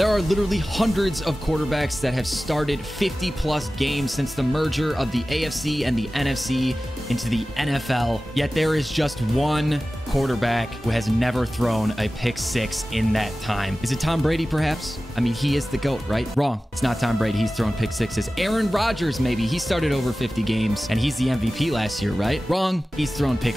There are literally hundreds of quarterbacks that have started 50 plus games since the merger of the AFC and the NFC into the NFL. Yet there is just one quarterback who has never thrown a pick six in that time. Is it Tom Brady, perhaps? I mean, he is the GOAT, right? Wrong. It's not Tom Brady. He's thrown pick sixes. Aaron Rodgers, maybe. He started over 50 games and he's the MVP last year, right? Wrong. He's thrown pick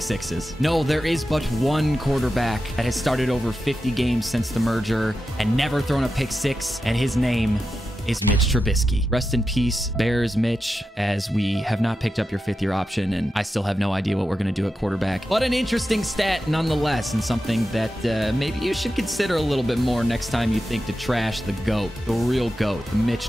sixes. No, there is but one quarterback that has started over 50 games since the merger and never thrown a pick six, and his name is Mitch Trubisky. Rest in peace, Bears Mitch, as we have not picked up your fifth year option, and I still have no idea what we're going to do at quarterback. But an interesting stat nonetheless, and something that uh, maybe you should consider a little bit more next time you think to trash the GOAT, the real GOAT, the Mitch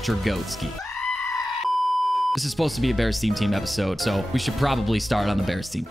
Trubisky. This is supposed to be a Bears theme team episode, so we should probably start on the Bears team.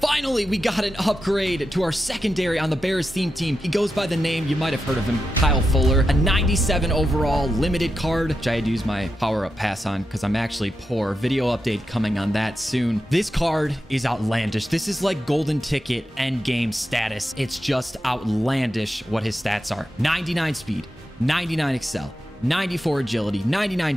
Finally, we got an upgrade to our secondary on the Bears theme team. He goes by the name, you might have heard of him, Kyle Fuller. A 97 overall limited card, which I had to use my power-up pass on because I'm actually poor. Video update coming on that soon. This card is outlandish. This is like golden ticket end game status. It's just outlandish what his stats are. 99 speed, 99 accel, 94 agility, 99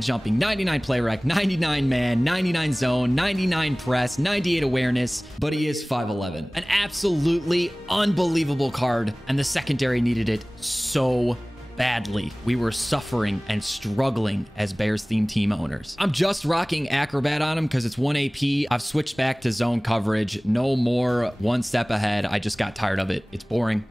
jumping, 99 play rec, 99 man, 99 zone, 99 press, 98 awareness, but he is 5'11. An absolutely unbelievable card, and the secondary needed it so badly. We were suffering and struggling as Bears theme team owners. I'm just rocking Acrobat on him because it's 1 AP. I've switched back to zone coverage. No more one step ahead. I just got tired of it. It's boring.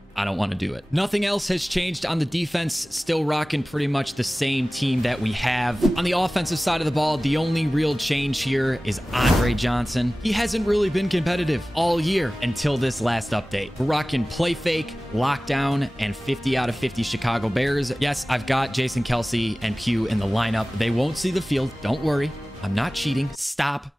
I don't want to do it. Nothing else has changed on the defense. Still rocking pretty much the same team that we have. On the offensive side of the ball, the only real change here is Andre Johnson. He hasn't really been competitive all year until this last update. We're rocking play fake, lockdown, and 50 out of 50 Chicago Bears. Yes, I've got Jason Kelsey and Pugh in the lineup. They won't see the field. Don't worry. I'm not cheating. Stop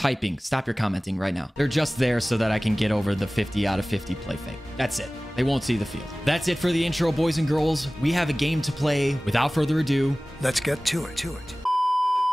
typing. Stop your commenting right now. They're just there so that I can get over the 50 out of 50 play fake. That's it. They won't see the field. That's it for the intro, boys and girls. We have a game to play. Without further ado, let's get to it. To it.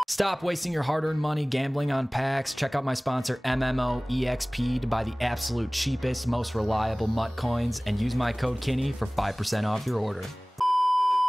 Stop wasting your hard-earned money gambling on packs. Check out my sponsor MMOEXP to buy the absolute cheapest, most reliable MUT coins and use my code KINNY for 5% off your order.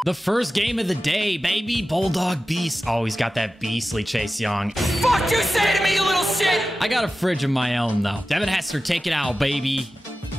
The first game of the day, baby. Bulldog Beast. Oh, he's got that beastly Chase Young. Fuck you say to me, you little shit! I got a fridge of my own, though. Devin Hester, take it out, baby.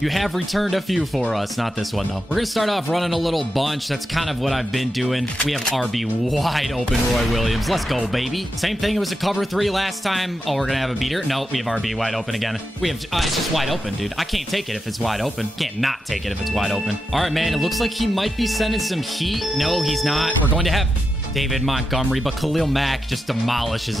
You have returned a few for us. Not this one, though. We're going to start off running a little bunch. That's kind of what I've been doing. We have RB wide open Roy Williams. Let's go, baby. Same thing. It was a cover three last time. Oh, we're to have a beater. No, we have RB wide open again. We have... Uh, it's just wide open, dude. I can't take it if it's wide open. Can't not take it if it's wide open. All right, man. It looks like he might be sending some heat. No, he's not. We're going to have... David Montgomery, but Khalil Mack just demolishes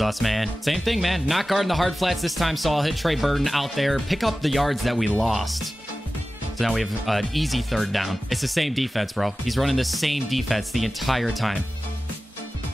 us, man. Same thing, man. Not guarding the hard flats this time, so I'll hit Trey Burton out there. Pick up the yards that we lost. So now we have an easy third down. It's the same defense, bro. He's running the same defense the entire time.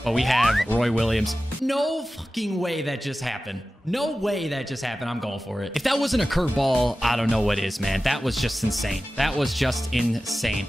But we have Roy Williams. No fucking way that just happened. No way that just happened. I'm going for it. If that wasn't a curveball, I don't know what is, man. That was just insane. That was just insane.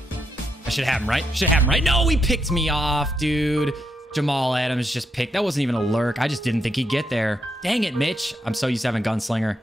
I should have him, right? Should have him, right? No, he picked me off, dude. Jamal Adams just picked. That wasn't even a lurk. I just didn't think he'd get there. Dang it, Mitch. I'm so used to having Gunslinger.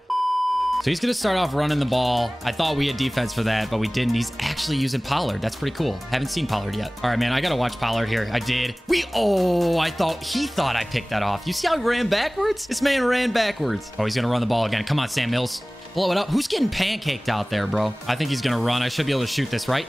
So he's going to start off running the ball. I thought we had defense for that, but we didn't. He's actually using Pollard. That's pretty cool. Haven't seen Pollard yet. All right, man. I got to watch Pollard here. I did. We, oh, I thought he thought I picked that off. You see how he ran backwards? This man ran backwards. Oh, he's going to run the ball again. Come on, Sam Mills. Blow it up. Who's getting pancaked out there, bro? I think he's going to run. I should be able to shoot this, right?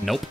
Nope.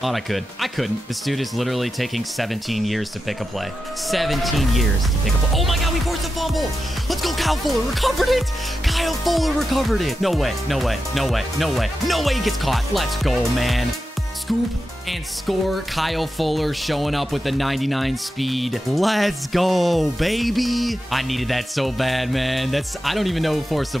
Thought I could. I couldn't. This dude is literally taking 17 years to pick a play. 17 years to pick a play. Oh my God, we forced a fumble. Let's go, Kyle Fuller. Recovered it. Kyle Fuller recovered it. No way, no way, no way, no way. No way he gets caught. Let's go, man. Scoop and score. Kyle Fuller showing up with the 99 speed. Let's go, baby. I needed that so bad, man. That's I don't even know who forced the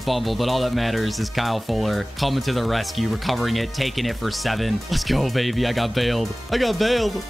fumble, but all that matters is Kyle Fuller coming to the rescue, recovering it, taking it for seven. Let's go, baby. I got bailed. I got bailed.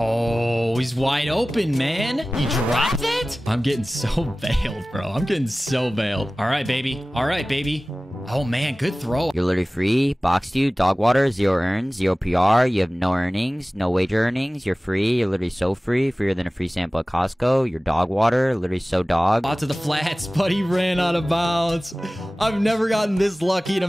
Oh, he's wide open, man. He dropped it? I'm getting so bailed, bro. I'm getting so bailed. All right, baby. All right, baby. Oh, man. Good throw. You're literally free. Boxed you. Dog water. Zero earns. Zero PR. You have no earnings. No wager earnings. You're free. You're literally so free. Freer than a free sample at Costco. You're dog water. Literally so dog. Out to the flats, but he ran out of bounds. I've never gotten this lucky in a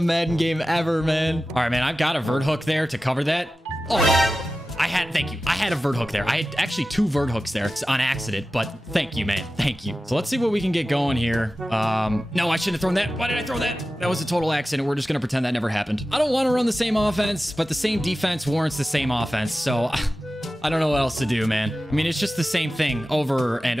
Madden game ever, man. All right, man. I've got a vert hook there to cover that. Oh. Had, thank you. I had a vert hook there. I had actually two vert hooks there it's on accident, but thank you, man. Thank you. So let's see what we can get going here. Um, no, I shouldn't have thrown that. Why did I throw that? That was a total accident. We're just going to pretend that never happened. I don't want to run the same offense, but the same defense warrants the same offense. So I don't know what else to do, man. I mean, it's just the same thing over and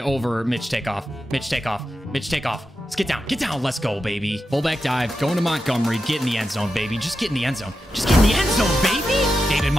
over. Mitch takeoff. Mitch takeoff. Mitch takeoff. Let's get down. Get down. Let's go, baby. Fullback dive. Going to Montgomery. Get in the end zone, baby. Just get in the end zone. Just get in the end zone, baby.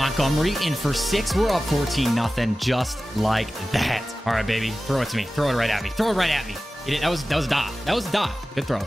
Montgomery in for six. We're up 14 nothing, just like that. All right, baby. Throw it to me. Throw it right at me. Throw it right at me. It, that was that was dot. That was dot. Good throw.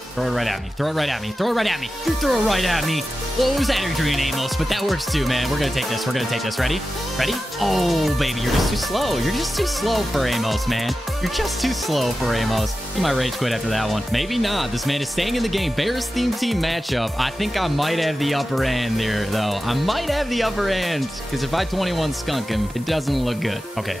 Throw it right at me. Throw it right at me. Throw it right at me. You throw it right at me. It was Adrian Amos, but that works too, man. We're going to take this. We're going to take this. Ready? Ready? Oh, baby. You're just too slow. You're just too slow for Amos, man. You're just too slow for Amos. He might rage quit after that one. Maybe not. This man is staying in the game. Bears theme team matchup. I think I might have the upper end there, though. I might have the upper end because if I 21 skunk him, it doesn't look good. Okay.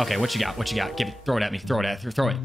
Okay. What you got? What you got? Give it. Throw it at me. Throw it at. Throw it.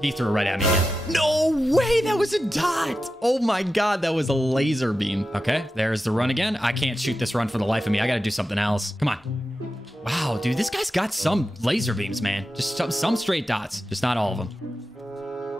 He threw it right at me again. No way, that was a dot. Oh my God, that was a laser beam. Okay, there's the run again. I can't shoot this run for the life of me. I gotta do something else. Come on. Wow, dude, this guy's got some laser beams, man. Just some, some straight dots, just not all of them.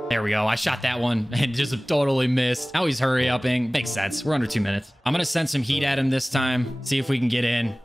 There we go. I shot that one and just totally missed. Now he's hurry upping. Makes sense. We're under two minutes. I'm gonna send some heat at him this time. See if we can get in.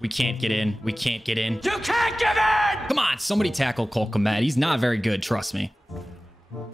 We can't get in. We can't get in. You can't get in! Come on, somebody tackle Colt Komet. He's not very good, trust me.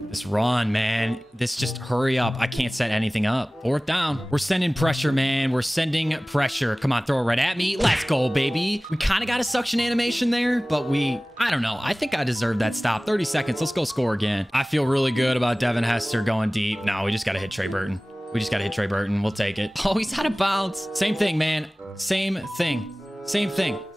This run, man. This just hurry up. I can't set anything up. Fourth down. We're sending pressure, man. We're sending pressure. Come on, throw it right at me. Let's go, baby. We kind of got a suction animation there, but we, I don't know. I think I deserve that stop. 30 seconds. Let's go score again. I feel really good about Devin Hester going deep. No, we just got to hit Trey Burton. We just got to hit Trey Burton. We'll take it. Oh, he's out of bounds. Same thing, man. Same thing. Same thing.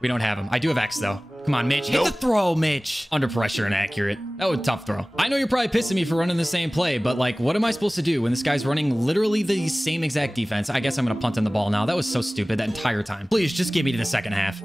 We don't have him. I do have X, though. Come on, Mitch. Hit the throw, Mitch. Under pressure and accurate. That was a tough throw. I know you're probably pissing me for running the same play, but like, what am I supposed to do when this guy's running literally the same exact defense? I guess I'm going to punt in the ball now. That was so stupid that entire time. Please, just give me to the second half.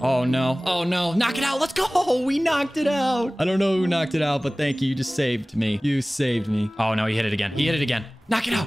Oh, no. Oh, no. Knock it out. Let's go. We knocked it out. I don't know who knocked it out, but thank you. You just saved me. You saved me. Oh, no. He hit it again. He hit it again. Knock it out.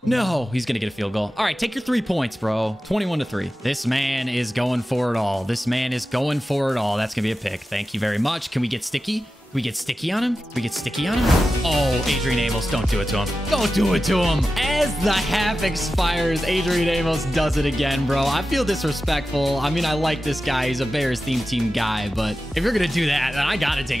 No, he's going to get a field goal. All right, take your three points, bro. 21 to 3. This man is going for it all. This man is going for it all. That's going to be a pick. Thank you very much. Can we get sticky? We get sticky on him? we get sticky on him? Oh, Adrian Amos, don't do it to him. Don't do it to him. As the half expires, Adrian Amos does it again, bro. I feel disrespectful. I mean, I like this guy. He's a Bears theme team guy, but if you're going to do that, then I got to take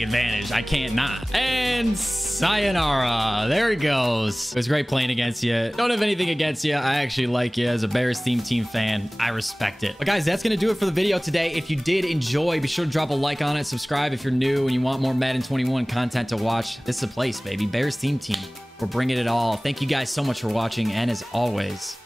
advantage. I can't not. And sayonara. There he goes. It was great playing against you. Don't have anything against you. I actually like you as a Bears theme team fan. I respect it. But guys, that's going to do it for the video today. If you did enjoy, be sure to drop a like on it. Subscribe if you're new and you want more Madden 21 content to watch. This is a place, baby. Bears theme team. We're bringing it all. Thank you guys so much for watching. And as always,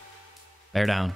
bear down.